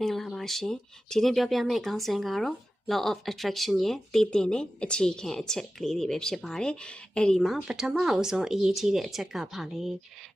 မင်္ဂလာပါရှင်ဒီနေ့ပြောပြမယ့်ခေါင်းစဉ်ကတော့ law of attraction ရဲ့တည်တင်တဲ့အခြေခံအချက်ကလေးတွေပဲဖြစ်ပါတယ်အဲ့ဒီမှာပထမအဆုံးအရေးကြီးတဲ့အချက်ကဘာလဲ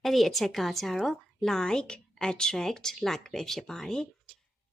အဲ့ဒီအချက်ကကြတော့ like attract like ပဲဖြစ်ပါတယ်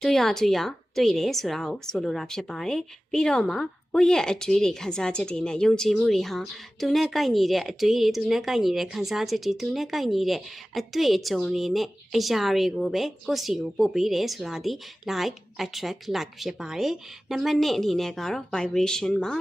တွေ့ရတွေ့ရတွေ့တယ်ဆိုတာကိုဆိုလိုတာဖြစ်ပါတယ်ပြီးတော့မှ ကိုယ့်ရဲ့အတွေ့တွေခံစားချက်တွေနဲ့ယုံကြည်မှုတွေဟာသူနဲ့ကိုက်ညီတဲ့အတွေ့တွေသူနဲ့ကိုက်ညီတဲ့ခံစားချက်တွေသူနဲ့ကိုက်ညီတဲ့အတွေ့အကြုံတွေနဲ့အရာတွေကိုပဲကိုယ့်စီကိုပို့ပေးတယ်ဆိုတာဒီ like attract like ဖြစ်ပါတယ်နံပါတ်1အနေနဲ့ကတော့ vibration မှာ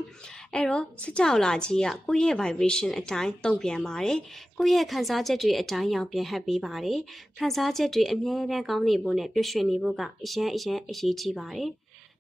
အဲ့တော့စကြောက်လာကြီးကကိုယ့်ရဲ့ vibration အတိုင်းတုံ့ပြန်ပါတယ်ကိုယ့်ရဲ့ခံစားချက်တွေအတိုင်းရောင်ပြန်ဟပ်ပေးပါတယ်ခံစားချက်တွေအမြဲတမ်းကောင်းနေဖို့နဲ့ပျော်ရွှင်နေဖို့ကအရန်အရန်အရေးကြီးပါတယ်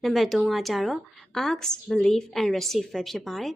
နံပါတ်3ကကြတော့ ask believe and receive ပဲဖြစ်ပါတယ်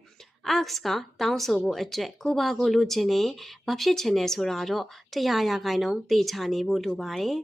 ask ကတောင်းဆိုဖို့အတွက်ကိုပါကိုလိုချင်တယ်။ဘာဖြစ်ချင်တယ်ဆိုတာတော့တရားရာခိုင်နှုန်းသိချနေဖို့လိုပါတယ်။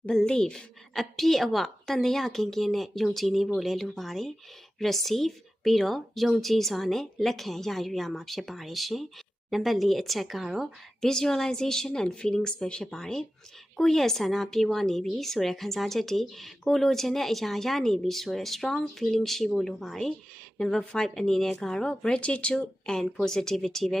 believe အပြည့်အဝတန်တရားကင်းကင်းနဲ့ယုံကြည်နေဖို့လည်းလိုပါတယ်။ receive ပြီးတော့ယုံကြည်စွာနဲ့လက်ခံရယူရမှာဖြစ်ပါတယ်ရှင်။ နံပါတ်၄အချက်ကတော့ visualization and feelings ပဲဖြစ်ပါတယ်။ကိုယ့်ရဲ့ဆန္ဒပြေဝနေပြီဆိုတဲ့ခံစားချက်တွေကိုလိုချင်တဲ့အရာရနေပြီဆိုတဲ့ strong feeling ရှိဖို့လိုပါတယ်။ number 5အနေနဲ့ကတော့ gratitude and positivity ပဲ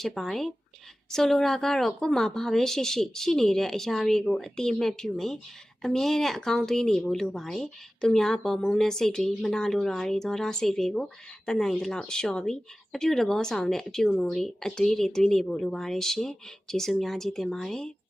ဖြစ်ပါတယ်။ဆိုလိုတာကတော့ကိုယ်မှာဘာပဲရှိရှိရှိနေတဲ့အရာတွေကိုအတိအမှတ်ပြုမယ်။ အမြဲတမ်းအကောင်းသွေးနေဖို့လိုပါတယ်။သူများအပေါ်မုန်းတဲ့စိတ်တွေမနာလိုတာတွေဒေါသစိတ်တွေကိုတတ်နိုင်သလောက်လျှော့ပြီးအပြုသဘောဆောင်တဲ့အပြုအမူတွေအသွေးတွေသွေးနေဖို့လိုပါတယ်ရှင်။ကျေးဇူးများကြီးတင်ပါတယ်။